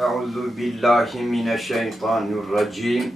Euzu billahi mineşşeytanirracim.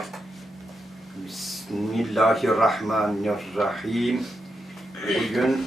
Bismillahirrahmanirrahim. Bugün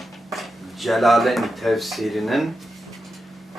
Celalen tefsirinin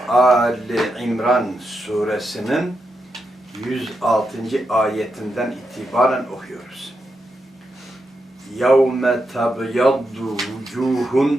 Ali İmran suresinin 106. ayetinden itibaren okuyoruz. يَوْمَ تَبْيَضُّ وُجُوهٌ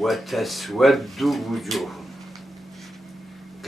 وَتَسْوَدُّ وُجُوهٌ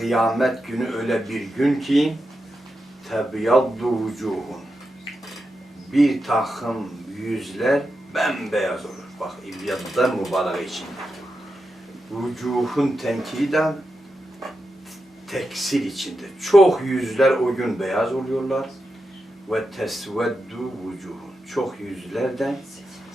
Kıyamet günü öyle bir gün ki tebiyaddu vucuhun bir takım yüzler bembeyaz olur. Bak ibyadda mübarek içinde. Vucuhun tenkiden teksir içinde. Çok yüzler o gün beyaz oluyorlar. Ve tesveddu vucuhun. Çok yüzler de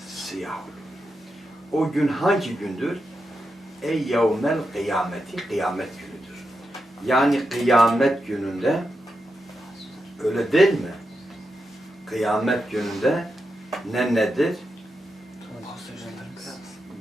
siyah olur. O gün hangi gündür? Ey yevmel kıyameti, kıyamet günüdür. Yani kıyamet gününde öyle değil mi? Kıyamet gününde ne nedir?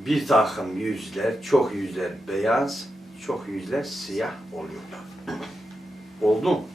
Bir takım yüzler, çok yüzler beyaz, çok yüzler siyah oluyorlar. Oldu mu?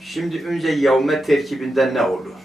Şimdi önce yevme terkibinden ne olur?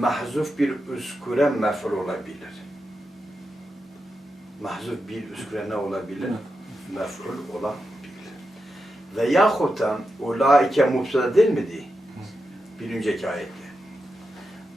Mahzuf bir üskure mef'ul olabilir. Mahzuf bir üskure ne olabilir? Mef'ul olabilir. Ve yahut da ulaike mubtada değil miydi? Bir önceki ayette.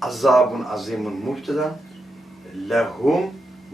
Azabun azimun mubtada lehum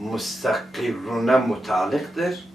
mustakirrune mutaliktir.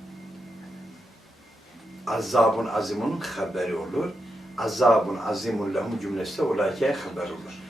Azabun azimun haberi olur. Azabun azimun lehum cümlesi de ulaike haber olur.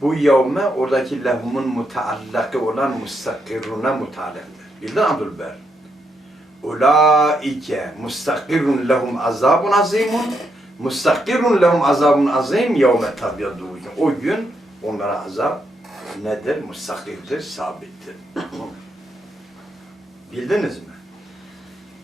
Bu yevme oradaki lehumun mutaallakı olan mustakirrune mutaliktir. Bildin Abdülber? Ulaike mustakirrun lehum azabun azimun mustakirrun lehum azabun azim yevme tabyadu O gün onlara azap nedir? Mustakirdir, sabittir. Bildiniz mi?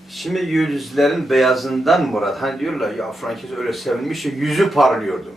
Şimdi yüzlerin beyazından murad. Hani diyorlar ya Frankis öyle sevinmiş ki yüzü parlıyordu.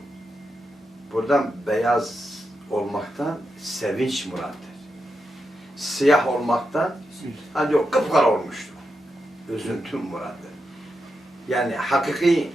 Buradan beyaz olmaktan sevinç murattır. Siyah olmaktan hani yok kıpkara olmuştu. Üzüntü murattır. Yani hakiki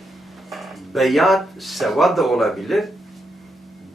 beyat sevad da olabilir.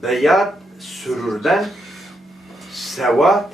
Beyat sürürden sevat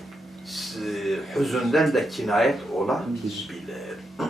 hüzünden de kinayet olabilir.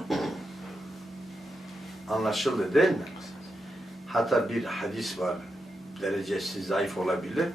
Anlaşıldı değil mi? Hatta bir hadis var. Derecesi zayıf olabilir.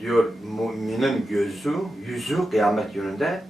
Diyor müminin gözü, yüzü kıyamet gününde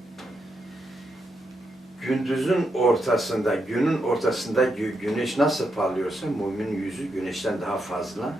gündüzün ortasında, günün ortasında gü- güneş nasıl parlıyorsa müminin yüzü güneşten daha fazla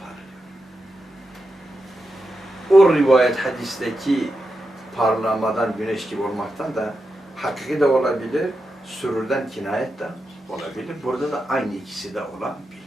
parlıyor. O rivayet hadisteki parlamadan, güneş gibi olmaktan da hakiki de olabilir, sürürden kinayet de olabilir. Burada da aynı ikisi de olabilir.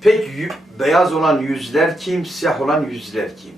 Peki yü- beyaz olan yüzler kim, siyah olan yüzler kim?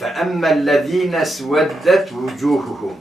فَاَمَّا الَّذ۪ينَ سْوَدَّتْ وُجُوهُهُمْ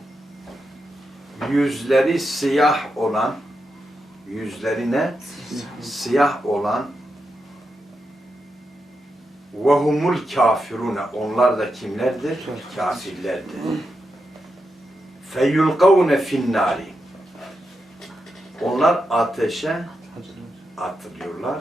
yüzleri siyah olan yüzlerine siyah olan ve humul kafirune onlar da kimlerdir? Kafirlerdir. Feyulkavne finnari onlar ateşe atılıyorlar.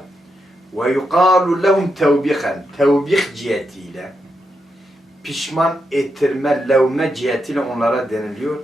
Ve yukalu lehum tevbihen tevbih cihetiyle pişman ettirme, levme cihetiyle onlara deniliyor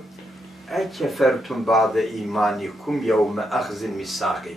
E kefertum ba'de imanikum yevme ahzil misaki.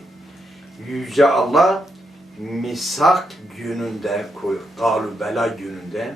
Yüce Allah misak gününde koy, galu bela gününde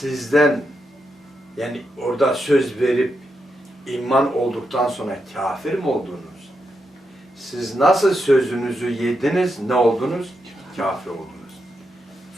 sizden yani orada söz verip iman olduktan sonra kafir mi oldunuz? Siz nasıl sözünüzü yediniz, ne oldunuz? Kafir oldunuz.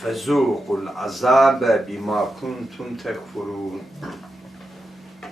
فَذُوقُ الْعَذَابَ بِمَا كُنْتُمْ تَكْفُرُونَ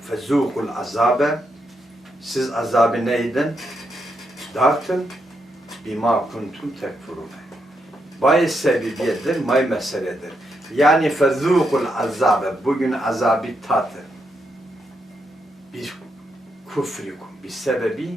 fezûkul azabe siz azabı neyden? Dartın bima kuntum tekfurune. Bay sebebiyedir, may meseledir. Yani fezûkul azabe bugün azabı tatın. Bir kufrikum, bir sebebi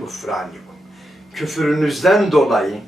kufranikum. Küfürünüzden dolayı,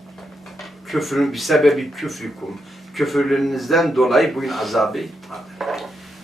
küfrün bir sebebi küfrikum, küfürlerinizden dolayı bugün azabı tatın.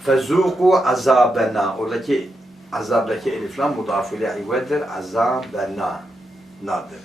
Fezuku azabena. Oradaki azabdaki elif lam mudafile ivedir. Azabena. nadır.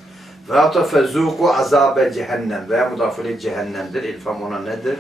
Ve hatta fezuku azabe cehennem veya mudafile cehennemdir. İlfam ona nedir?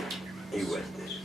İvveldir.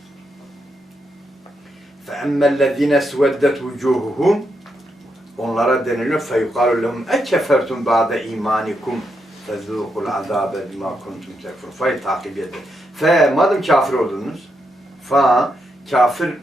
فَاَمَّا الَّذ۪ينَ سُوَدَّتْ وُجُوهُهُمْ Onlara deniliyor فَيُقَالُ لَهُمْ اَكَفَرْتُمْ بَعْدَ اِيمَانِكُمْ فَذُوقُوا الْعَذَابَ بِمَا كُنْتُمْ تَكْفُرُونَ Fa'yı takip edin. Fe, madem kafir oldunuz, fa, kafir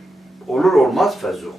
olur olmaz fezuku.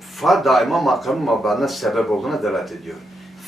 Fa daima makamın mabadına sebep olduğuna delalet ediyor.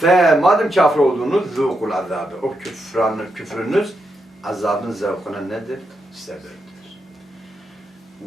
Fe, madem kafir olduğunuz, zûkul azabı. O küfranı, küfrünüz azabın zevkuna nedir? Sebeptir.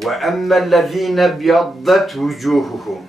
Ve emmellezîne biyaddet vücûhuhum.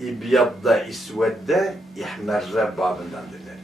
İbyadda isvedde ihmerre babındandirler.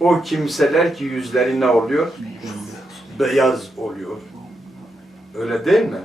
O kimseler ki yüzleri ne oluyor? Beyaz oluyor. Öyle değil mi?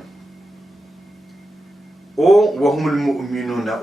O ve humul.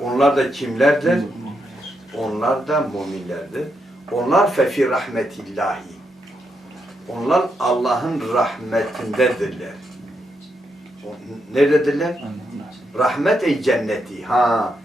Onlar da kimlerdir? Onlar da müminlerdir. Onlar fefi rahmetillahi. Onlar Allah'ın rahmetindedirler. Nerededirler? Rahmet ey cenneti. Ha.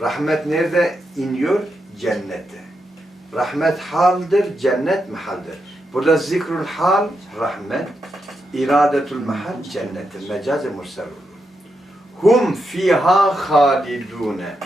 Rahmet nerede iniyor? Cennette. Rahmet haldir, cennet mahaldir. Burada zikrul hal rahmet, iradetul mahal cennettir. Mecazi mursal olur. Hum fiha halidune.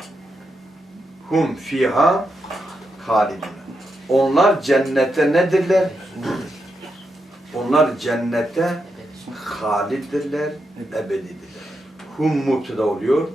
Hum fiha halidune. Onlar cennete nedirler? Onlar cennete haliddirler, ebedidirler. Hum mubtada oluyor.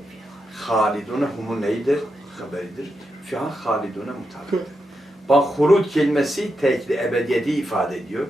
Halidune humu neydir? Haberidir. Fiha halidune mutabıktır. Bak hurud kelimesi tekli ebediyeti ifade ediyor.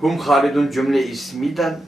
Hum halidun cümle ismiden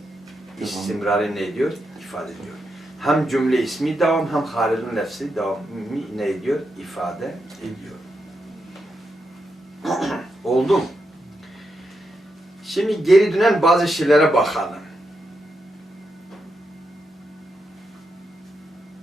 istimrarı ne ediyor? İfade ediyor. Hem cümle ismi devam hem halidun lefsi devam ne ediyor? İfade ediyor. Oldu? Şimdi geri dönen bazı şeylere bakalım.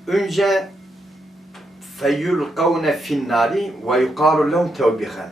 Önce feyulqavne finnari ve yuqalu lehum tevbihen.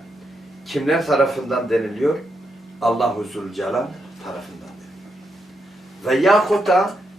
Kimler tarafından deniliyor? Allahu Zülcelal tarafından deniliyor. Ve yahut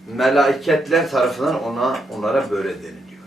da meleketler tarafından ona onlara böyle deniliyor.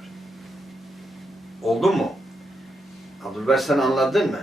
Oldu mu? Abdülber sen anladın mı?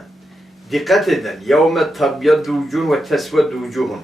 Dikkat edin. Yevme tabyaddu vucuhun ve tesveddu vucuhun.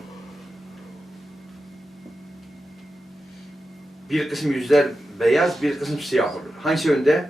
Bir kısım yüzler beyaz, bir kısım siyah olur. Hangisi önde?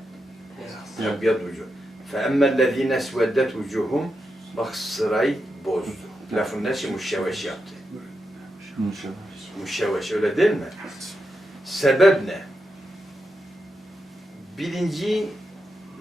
Tabyaddu vucuh. فَاَمَّا الَّذ۪ينَ سْوَدَّتْ vucuhum Bak sırayı bozdu. Lafın neşi müşşeveş yaptı. müşevveş öyle değil mi? Sebep ne? Birinci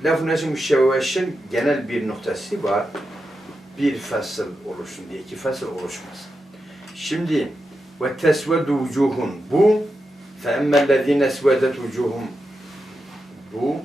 lafın esmi müşevveşin genel bir noktası var. Bir fasıl oluşsun diye iki fasıl oluşmaz. Şimdi ve tesvedu vucuhun bu fe emmellezine esvedet vucuhum bu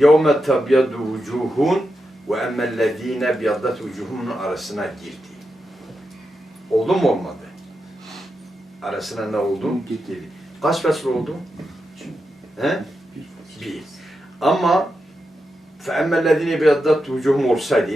yevme tabyadu vucuhun ve emmellezine biyaddat vucuhumun arasına girdi. Oldu mu olmadı? Arasına ne oldu? Girdi. Kaç fasıl oldu? He? Bir. Ama فَاَمَّا الَّذ۪ينَ بِيَضَّتْ وُجُوهُمْ olsaydı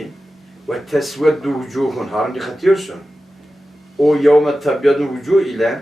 ve tesveddu vucuhun harun dikkat ediyorsun. O yevme tabyadu vucuh ile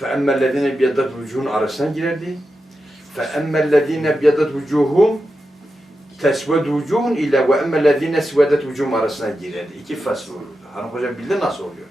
فَاَمَّا الَّذ۪ينَ بِيَضَّتْ vucuhun arasına girerdi. فَاَمَّا الَّذ۪ينَ بِيَضَتْ وُجُوهُمْ تَسْوَدْ وُجُوهٌ ile وَاَمَّا الَّذ۪ينَ سْوَدَتْ وُجُوهُم arasına girerdi. İki fasıl olurdu. Hanım hocam bildi nasıl oluyor?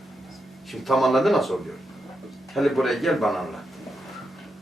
Şimdi tam anladı nasıl oluyor? Hele buraya gel bana anlat.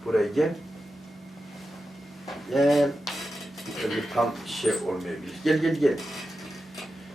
Buraya gel. Gel. Öyle tam şey olmayabilir. Gel gel gel.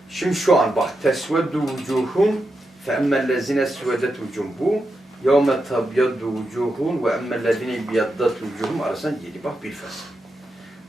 Şimdi şu an bak tesveddu vucuhum fe emmellezine esvedet bu yevme tabyaddu vucuhun ve emmellezine biyaddat vucuhum arasında yedi bak bir fasıl.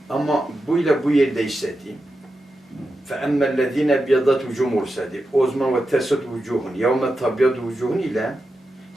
Ama bu ile bu yer değiştirdiğim فَاَمَّا الَّذ۪ينَ بِيَدَّتْ وُجُوهُم olsaydı o zaman ve tesvet vucuhun يَوْمَ تَبْيَدُّ vucuhun ile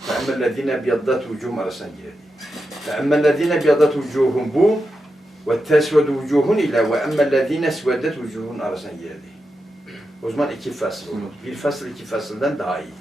فَاَمَّا الَّذ۪ينَ بِيَدَّتْ وُجُوهُم arasından girerdi. فَاَمَّا الَّذ۪ينَ بِيَدَّتْ وُجُوهُم bu ve tesved vucuhun ile ve emmellezine sveddet vucuhun arasına girdi. O zaman iki fasıl olur. Bir fasıl iki fasıldan daha iyi.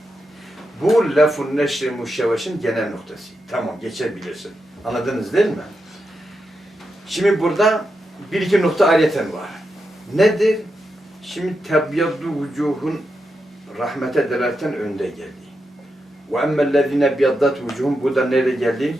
Bu lafun neşri muşeveşin genel noktası. Tamam geçebilirsin. Anladınız değil mi? Şimdi burada bir iki nokta ayrıyeten var. Nedir? Şimdi tebyaddu vucuhun rahmete delaleten önde geldi. Ve emmellezine biyaddat vucuhun bu da nerede geldi?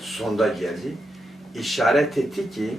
Sonda geldi işaret etti ki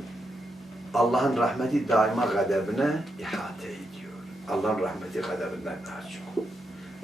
Allah'ın rahmeti daima gadebine ihate ediyor. Allah'ın rahmeti gadebinden daha çok.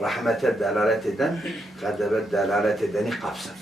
Rahmete delalet eden, gadebe delalet edeni kapsadılar.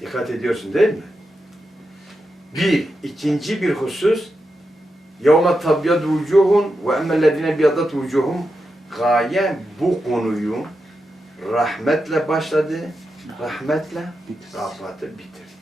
Dikkat ediyorsun değil mi? Bir, ikinci bir husus يَوْمَ تَبْيَدْ وُجُوهٌ وَاَمَّا الَّذِينَ بِيَضَتْ وُجُوهُمْ Gaye bu konuyu rahmetle başladı, rahmetle rafatı bitirdi.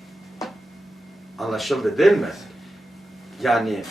Anlaşıldı değil mi? Yani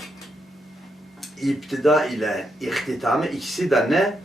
iptida ile ihtitamı ikisi de ne?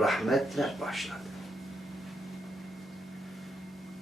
Rahmetle başladı.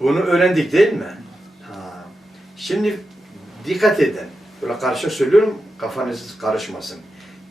Bunu öğrendik değil mi? Ha. Şimdi dikkat edin. Böyle karışık söylüyorum, kafanız karışmasın.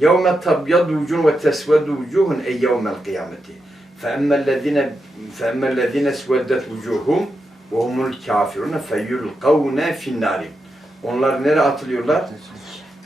يَوْمَ تَبْيَضُ وُجُونَ وَتَسْوَدُ وُجُوهٌ اَيْ يَوْمَ الْقِيَامَةِ فَأَمَّا الَّذِينَ فَأَمَّا الَّذِينَ اسْوَدَّتْ وُجُوهُمْ وَهُمُ الْكَافِرُونَ فَيُلْقَوْنَ فِي النَّارِ Onlar nereye atılıyorlar?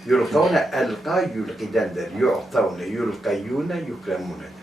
Yulkavne elka yulkidendir. Yu'tavne yulkayyune yukremunedir.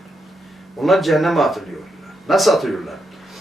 Onlar cehenneme atılıyorlar. Nasıl atılıyorlar?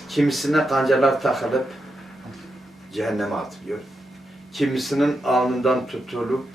Kimisine kancalar takılıp cehenneme atılıyor. Kimisinin alnından tutulup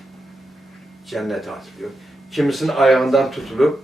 cennete atılıyor. Kimisinin ayağından tutulup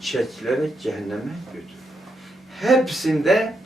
çekilerek cehenneme götürüyor. Hepsinde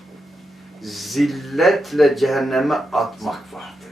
zilletle cehenneme atmak vardır.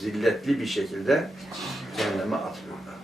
Zilletli bir şekilde cehenneme atılıyorlar.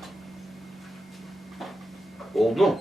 Oldu mu?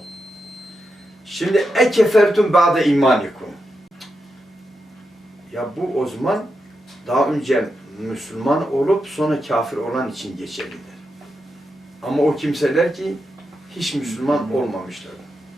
Şimdi ekefertum ba'de imanikum. Ya bu o zaman daha önce Müslüman olup sonra kafir olan için geçerlidir. Ama o kimseler ki hiç Müslüman olmamışlar.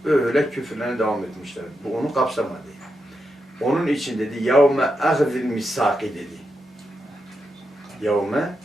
Böyle küfürlerine devam etmişler. Bu onu kapsamadı. Onun için dedi yevme ahzil misaki dedi. Yevme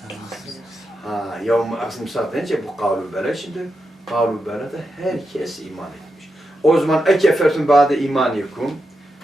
ha yevme ahzil misaki deyince bu kavlu bela şimdi kavlu belada herkes iman etmiş. O zaman ekefertun ba'de imanikum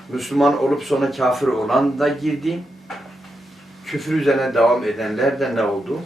Müslüman olup sonra kafir olan da girdi. Küfür üzerine devam edenler de ne oldu?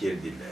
Girdiler.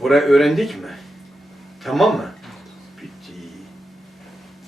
Burayı öğrendik mi? Tamam mı? Bitti.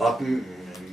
60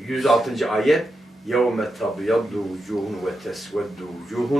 106. ayet يَوْمَ تَبْيَضُّ وُجُوهٌ وَتَسْوَدُّ وُجُوهٌ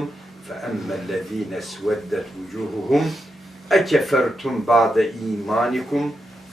فَأَمَّا الَّذ۪ينَ اسْوَدَّتْ وُجُوهُهُمْ اَكَفَرْتُمْ بَعْدَ اِيمَانِكُمْ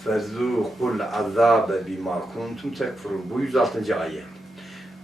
فَذُوقُوا الْعَذَابَ بِمَا كُنْتُمْ تَكْفُرُونَ Bu 106. ayet.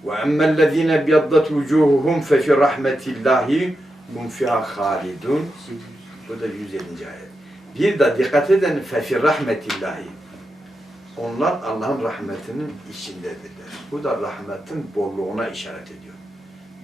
وَأَمَّا الَّذ۪ينَ بِيَضَّتْ وُجُوهُهُمْ فَفِي رَحْمَةِ اللّٰهِ هُمْ فِيهَا خَالِدُونَ Bu da 107. ayet. Bir de dikkat edin fefi rahmetillahi. Onlar Allah'ın rahmetinin içindedirler. Bu da rahmetin bolluğuna işaret ediyor.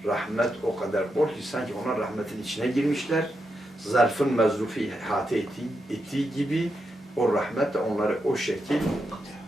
Rahmet o kadar bol ki sanki onlar rahmetin içine girmişler. Zarfın mezrufu ihate ettiği, ettiği gibi o rahmet de onları o şekil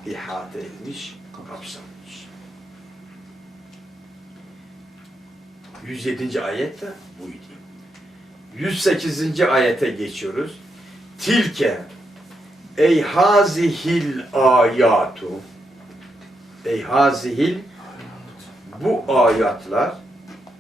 ihate etmiş, kapsamış. 107. ayet de buydu. 108. ayete geçiyoruz. Tilke ey hazihil ayatu ey hazihil bu ayatlar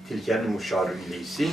tilkenin muşarı ileysi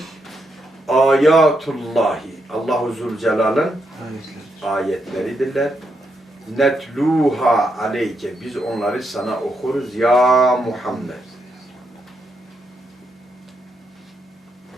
ayatullahi Allahu Zülcelal'ın ayetleridirler. Netluha aleyke biz onları sana okuruz ya Muhammed.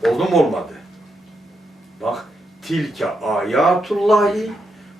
Oldu mu olmadı? Bak tilke ayatullahi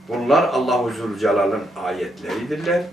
bunlar Allahu Zülcelal'ın ayetleridirler.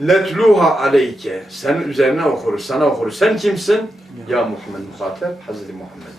Netluha aleyke senin üzerine okuruz, sana okuruz. Sen kimsin? Ya Muhammed muhatap, Hazreti Muhammed.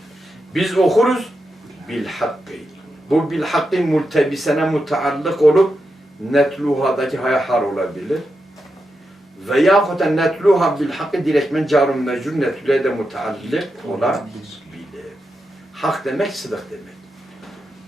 Biz okuruz bil hakkı. Bu bil hakkı multebisene mutaallık olup netluha'daki hayahar olabilir. Ve yahut netluha bil hakkı direktmen carun mecrur netluha de mutaallık olabilir. Hak demek sıdık demek.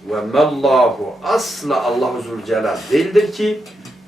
Ve mellahu asla Allahu Zülcelal değildir ki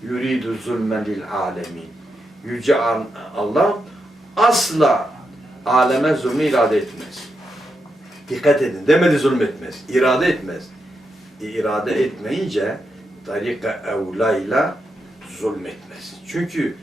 yuridu zulmen lil alemin. Yüce Allah asla aleme zulmü irade etmez. Dikkat edin. Demedi zulmetmez. irade etmez. İrade etmeyince tarika evlayla zulmetmez. Çünkü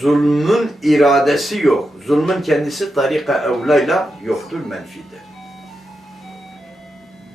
zulmün iradesi yok. Zulmün kendisi tarika evlayla yoktur menfidir.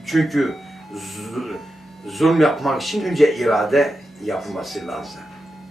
Çünkü zulm yapmak için önce irade yapılması lazım.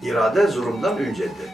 İrade zulümden öncedir.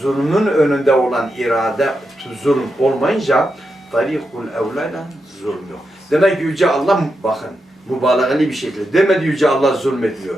Zulmün önünde olan irade zulm olmayınca tarikul evlayla zulm yok. Demek ki Yüce Allah bakın Mübalağalı bir şekilde. Demedi Yüce Allah zulmetmiyor.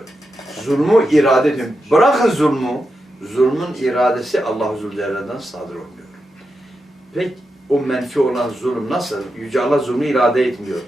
Zulmü irade ediyor. Bırakın zulmü. Zulmün iradesi Allah-u Zülcelal'den sadır olmuyor. Peki o menfi olan zulüm nasıl? Yüce Allah zulmü irade etmiyor.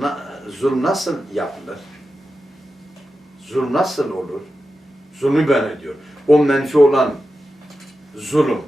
Na, zulm nasıl yapılır? Zulm nasıl olur? Zulmü ben ediyor. O menfi olan zulüm,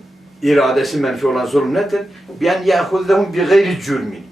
iradesi menfi olan zulüm nedir? Ben yâhuzdehum bi gayri cürmin.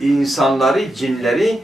İnsanları, cinleri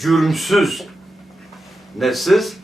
cürmsüz, nesiz?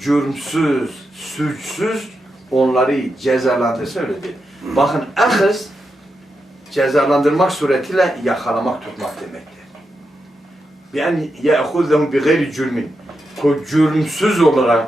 Cürmsüz, suçsuz onları cezalandırsın öyle değil. Bakın ahız cezalandırmak suretiyle yakalamak, tutmak demektir. Yani bi gayri cürmin. Cürmsüz olarak,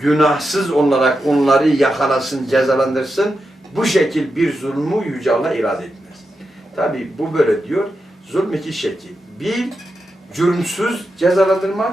günahsız olarak onları yakalasın, cezalandırsın. Bu şekil bir zulmü Yüce Allah irade etmez. Tabi bu böyle diyor. Zulm iki şekil. Bir, cürmsüz cezalandırmak.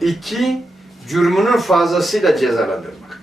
iki cürmünün fazlasıyla cezalandırmak.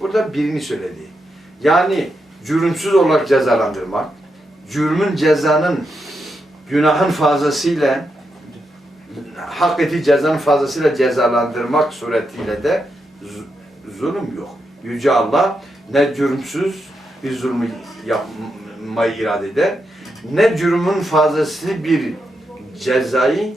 Burada birini söyledi. Yani cürümsüz olarak cezalandırmak, cürmün cezanın günahın fazlasıyla hak ettiği cezanın fazlasıyla cezalandırmak suretiyle de zulüm yok. Yüce Allah ne cürümsüz bir zulmü yapmayı irade eder, ne cürmün fazlasını bir cezayı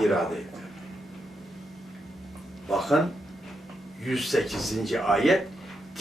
irade eder. Bakın 108. ayet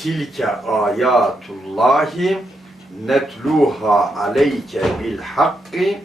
Tilke ayatullahi netluha aleyke bil hakki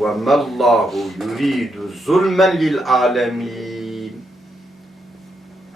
ve mallahu yuridu zulmen lil alemin.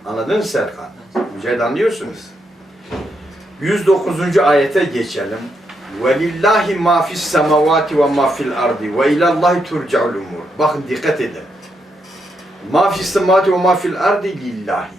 Anladın mı Serkan? Mücahit anlıyorsunuz. 109. ayete geçelim. Ve lillahi ma fis semavati ve ma fil ardi ve ilallahi turca'ul umur. Bakın dikkat edin. Ma fis semavati ve ma fil ardi lillahi.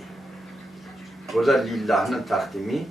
Burada lillahının takdimi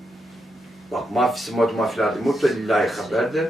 bak ma fi simat ma fil ardı mutlu lillahi haberdir.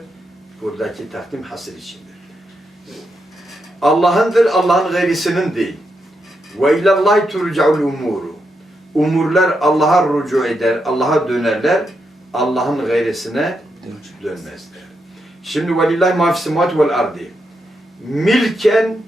Buradaki takdim hasır içindir. Allah'ındır, Allah'ın gayrisinin değil. Ve ilallahi turca'ul umuru. Umurlar Allah'a rucu eder, Allah'a dönerler. Allah'ın gayresine dönmezler. Şimdi velillahi ma fi simat vel ardı. Milken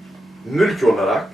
mülk olarak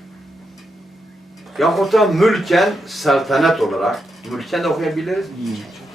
yahut da mülken saltanat olarak mülken okuyabiliriz.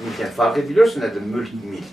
Mülken farkı biliyorsun nedir? Mülk, milk.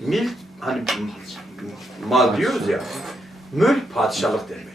Milk hani mal diyoruz ya. Mülk padişahlık demek.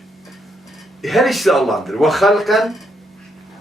Her ikisi Allah'ındır. Ve halkan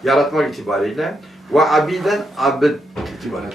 yaratmak itibariyle ve abiden abid itibariyle.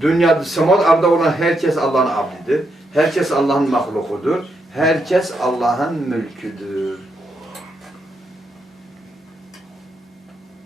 Dünyada semat arda olan herkes Allah'ın abdidir. Herkes Allah'ın mahlukudur. Herkes Allah'ın mülküdür.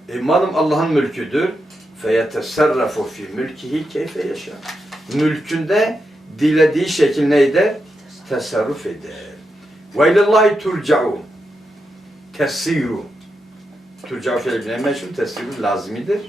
E malum Allah'ın mülküdür feyetesserrafu fi mülkihi keyfe yaşa. Mülkünde dilediği şekil neyde? Tesarruf eder. Ve ilallahi turca'u tesiru turca'u fiilin meşhur tesiru lazimidir.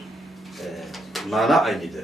E, mana aynıdır.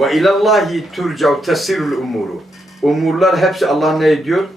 Ve ilallahi turca'u tesirul umuru. Umurlar hepsi Allah ne ediyor?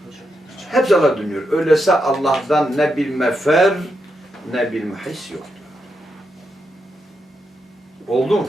Hepsi Allah dönüyor. Öyleyse Allah'tan ne bir mefer ne bir muhis yoktur. Oldu mu?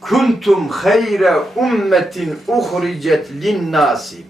Kuntum hayre ummetin uhricet linnâsi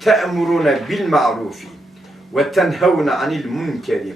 te'murune bil ma'rufi ve tenhevne anil munkeri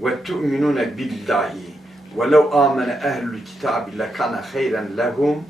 ve tu'minune billahi ve lev amene ehlül kitabi lekane hayren lehum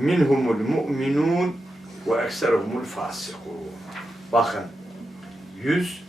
minhumul mu'minun ve ekseruhumul fasikun. Bakın 100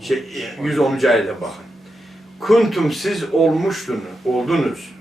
şey 110. ayete bakın. Kuntum siz olmuştunuz, oldunuz.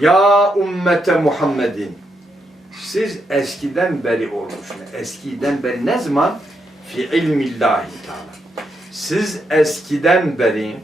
Ya ümmete Muhammedin. Siz eskiden beri olmuşsunuz. Eskiden beri ne zaman? Fi ilmillahi Teala. Siz eskiden beri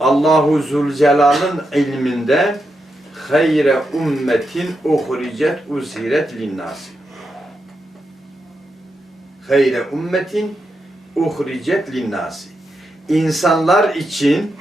Allahu Zülcelal'ın ilminde hayre ummetin uhricet uziret linnasi. Hayre ummetin uhricet linnasi. İnsanlar için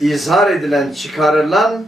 izhar edilen, çıkarılan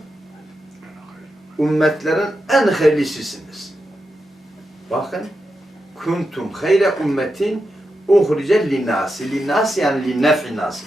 ümmetlerin en hayırlısısınız. Bakın kuntum hayre ummetin uhricet linnasi. Linnasi yani linnef'i nasi.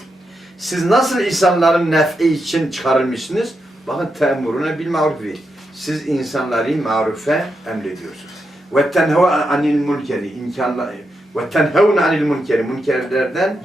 Siz nasıl insanların nef'i için çıkarılmışsınız? Bakın temuruna bil ma'rufi. Siz insanları marufe emrediyorsunuz. Ve tenheva anil mülkeri. İmkanlar, Ve tenhevne anil münkeri. Münkerlerden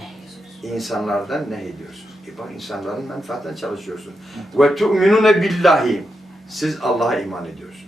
insanlardan ne ediyorsun? E bak insanların menfaatine çalışıyorsun. Ve tu'minune billahi Siz Allah'a iman ediyorsun.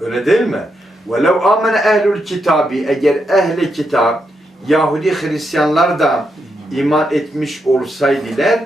Öyle değil mi? وَلَوْ آمَنَ اَهْلُ الْكِتَابِ Eğer ehli kitap, Yahudi Hristiyanlar da iman etmiş olsaydılar,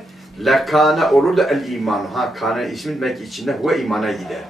lekane olurdu el iman. Ha kane ismi demek içinde huve imana gider.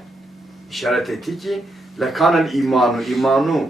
İşaret etti ki lekanel imanu, imanu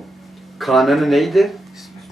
kanenin neydi?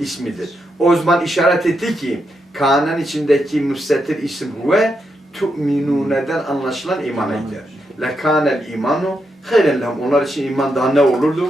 İsmidir. O zaman işaret etti ki kanen içindeki müstetir isim huve tu'minuneden anlaşılan imana gider. Lekanel imanu hayren. Onlar için iman daha ne olurdu?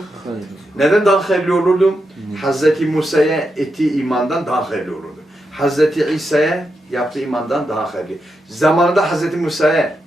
Neden daha hayırlı olurdu? Hazreti Musa'ya ettiği imandan daha hayırlı olurdu. Hazreti İsa'ya yaptığı imandan daha hayırlı. Zamanında Hazreti Musa'ya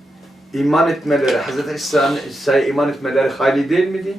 iman etmeleri, Hazreti İsa'ya İsa'ya iman etmeleri hayırlı değil miydi?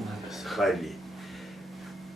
Hayırlı.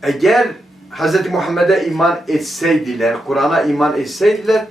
Eğer Hazreti Muhammed'e iman etseydiler, Kur'an'a iman etseydiler,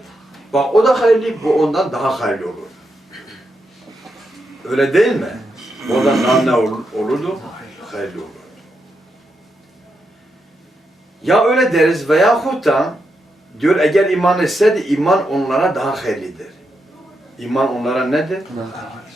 bak o da hayırlı, bu ondan daha hayırlı olur. Öyle değil mi? Ondan daha ne olur, olurdu? Hayırlı olur. Ya öyle deriz veyahut da diyor eğer iman etseydi iman onlara daha hayırlıdır. İman onlara nedir?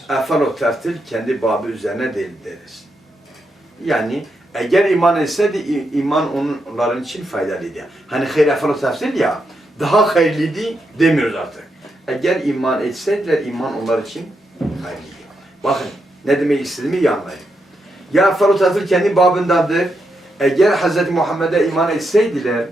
Efal o teftil kendi babı üzerine değil deriz. Yani eğer iman etseydi iman onların için faydalıydı. Hani hayır efal o teftil ya daha hayırlıydı demiyoruz artık. Eğer iman etseydiler iman onlar için hayırlıydı. Bakın ne demek istediğimi iyi anlayın. Ya teftil kendi babındadır. Eğer Hz. Muhammed'e iman etseydiler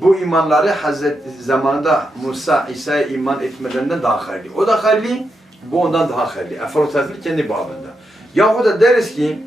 bu imanları Hazreti zamanında Musa, İsa'ya iman etmelerinden daha hayırlı. O da hayırlı, bu ondan daha hayırlı. Efrotazil kendi babında. Yahu da deriz ki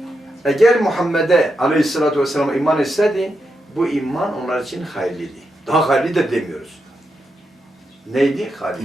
eğer Muhammed'e aleyhissalatü vesselam'a iman etseydi bu iman onlar için hayırlıydı. Daha hayırlı da demiyoruz. Neydi? Hayırlı.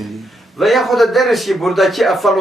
Ve yahu da deriz ki buradaki efal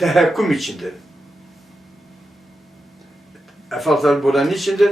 taftil tehekküm içindir. Efal burada niçindir?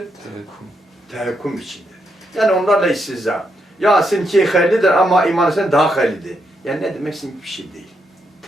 tehekküm içindir. Yani onlarla istizza. Ya seninki hayırlıdır ama iman sen daha hayırlıdır. Yani ne demek seninki bir şey değil.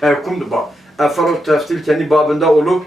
Tehekkümdür bak. Eferu teftil kendi babında olup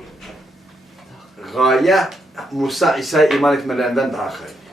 gaye Musa İsa'ya iman etmelerinden daha hayırlı.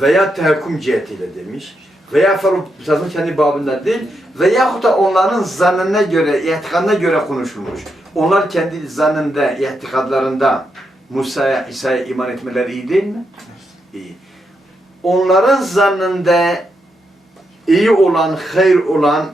Veya tehekküm cihetiyle demiş. Veya teftil kendi babında değil. Veyahut da onların zannına göre, itikadına göre konuşulmuş. Onlar kendi zannında, itikadlarında Musa'ya, İsa'ya iman etmeleri iyi değil mi? iyi. Onların zannında iyi olan, hayır olan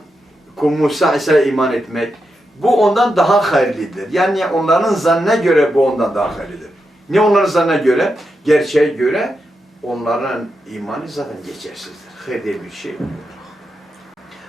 Musa İsa'ya iman etmek bu ondan daha hayırlıdır. Yani onların zannına göre bu ondan daha hayırlıdır. Ne onların zannına göre? Gerçeğe göre onların imanı zaten geçersizdir. Hayır diye bir şey yok.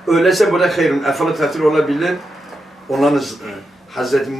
Öyleyse burada hayrun, efalı tatil olabilir. Onların z- Hazreti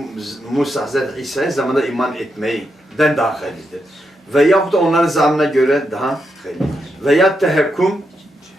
Musa, Hazreti İsa'ya zamanında iman etmeyinden daha hayırlıdır. Veyahut da onların zannına göre daha hayırlı. Veya tehekküm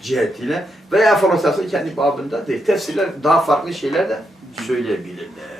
cihetiyle veya falosası kendi babında değil. Tefsirler daha farklı şeyler de söyleyebilirler.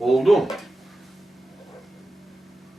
Oldu mu?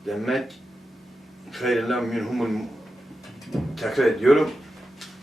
Demek hayırlar minhumul tekrar ediyorum.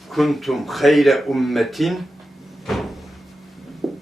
Kuntum hayre ummetin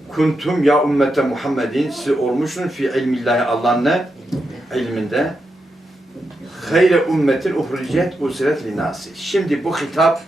kuntum ya ümmete Muhammedin siz olmuşsun fi ilmillahi Allah'ın ne? ilminde hayre ümmetin uhricet usret linasi. Şimdi bu hitap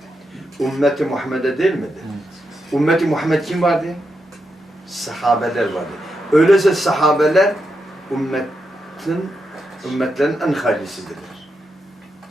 ümmeti Muhammed'e değil midir? Ümmeti Muhammed kim vardı? Sahabeler vardı. Öyleyse sahabeler ümmetin ümmetlerin en hayırlısıdırlar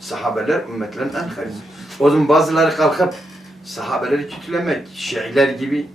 sahabeler ümmetlerinden hayır. O zaman bazıları kalkıp sahabeleri kötülemek, şiirler gibi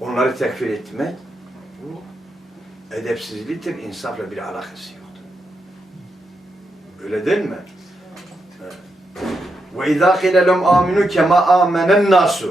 onları tekfir etmek bu edepsizliktir, insafla bir alakası yoktur. Öyle değil mi? Ve izâ kîle lem âminû kemâ âmenen nâsû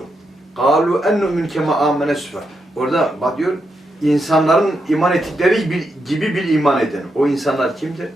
kâlû ennûmün kemâ âmene süfer. Orada bak diyor, insanların iman ettikleri gibi, gibi bir iman edin. O insanlar kimdir?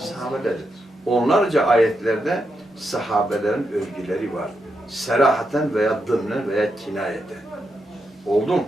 Sahabelerdir. Onlarca ayetlerde sahabelerin övgüleri var. Serahaten veya dımnen veya kinayeten. Oldu?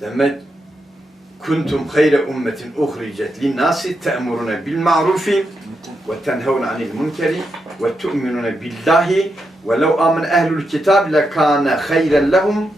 Demek kuntum hayre ummetin uhricet linnâsi te'murune bil ma'rufi ve tenhevne anil munkeri ve tu'minune billahi ve lev amen ehlul kitab lekâne hayren lehum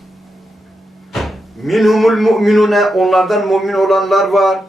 Minhumul mu'minune onlardan mümin olanlar var.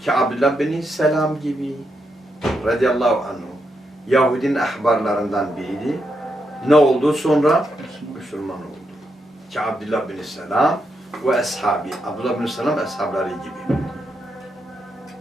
Ki Abdullah bin Selam gibi. Radiyallahu anhu. Yahudinin ahbarlarından biriydi. Ne oldu sonra? Müslüman oldu. Ki Abdullah bin Selam ve ashabi. Abdullah bin Selam ashabları gibi.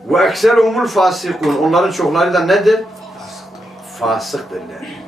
Ve ekserumul fasikun. Onların çokları da nedir? Fasıktırlar.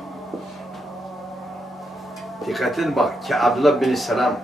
Dikkat edin bak ki Abdullah bin Selam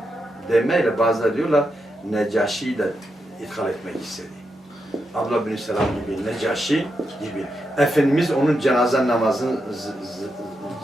demeyle bazıları diyorlar Necaşi'yi de ithal etmek istedi. Abdullah bin Selam gibi, Necaşi gibi. Efendimiz onun cenaze namazını,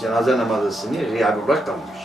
cenaze namazını riya olarak kılmış.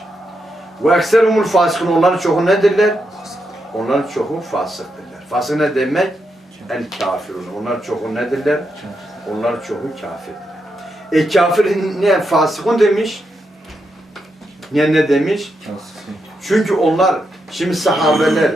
Ve ekserumul fasikun. Onların çoğu nedirler? Onların çoğu fasıktırlar. Fasık ne demek? El kafirun. Onlar çoğu nedirler? Onlar çoğu kafirdirler. E kafir ne? Fasıkun demiş. Niye ne demiş? Çünkü onlar, şimdi sahabeler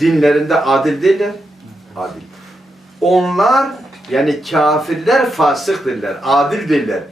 dinlerinde adil değiller. Adil. Onlar yani kafirler fasıktırlar, adil değiller.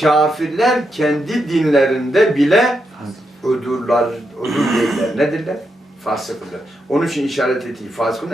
Kafirler kendi dinlerinde bile ödürler, ödül değiller. Nedirler? Fasıktırlar. Onun için işaret ettiği fasıkın,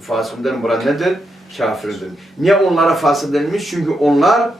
fasıkından murad nedir? Kafirdir. Niye onlara fasık denilmiş? Çünkü onlar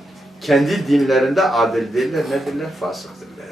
kendi dinlerinde adil değiller. Nedirler? Fasıktırlar.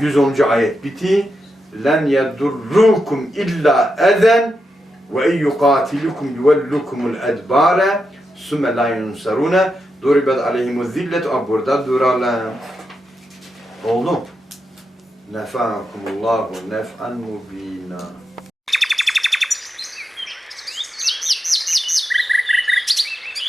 110. ayet biti. Len yedurrukum illa eden ve in yuqatilukum yuvellukumul edbara sümme la yunsaruna duribet aleyhimu zilletu burada duralım. Oldu. Nefakumullahu nef'an mubina.